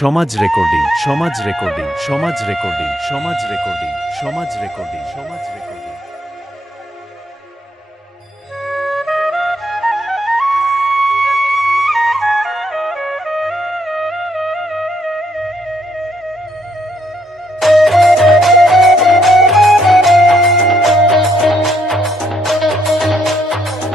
সমাজ রেকর্ডিং সমাজ রেকর্ডিং সমাজ রেকর্ডিং সমাজ রেকর্ডিং সমাজ রেকর্ডিং সমাজ রেকর্ডিং।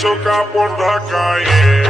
চোখা পর্দা গায়ে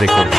देखो।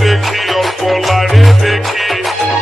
দেখি অল্প লাড়ে দেখি,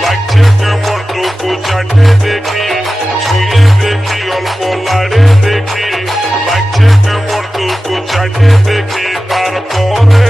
লাগছে কেমন টুকু চাটে দেখি ছুঁয়ে দেখি অল্প লাড়ে দেখি, লাগছে কেমন টুকু চাটে দেখি, তারপরে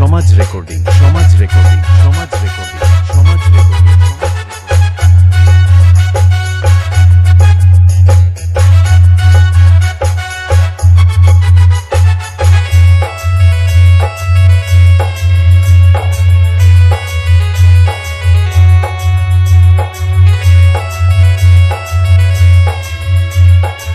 সমাজ রেকর্ডিং।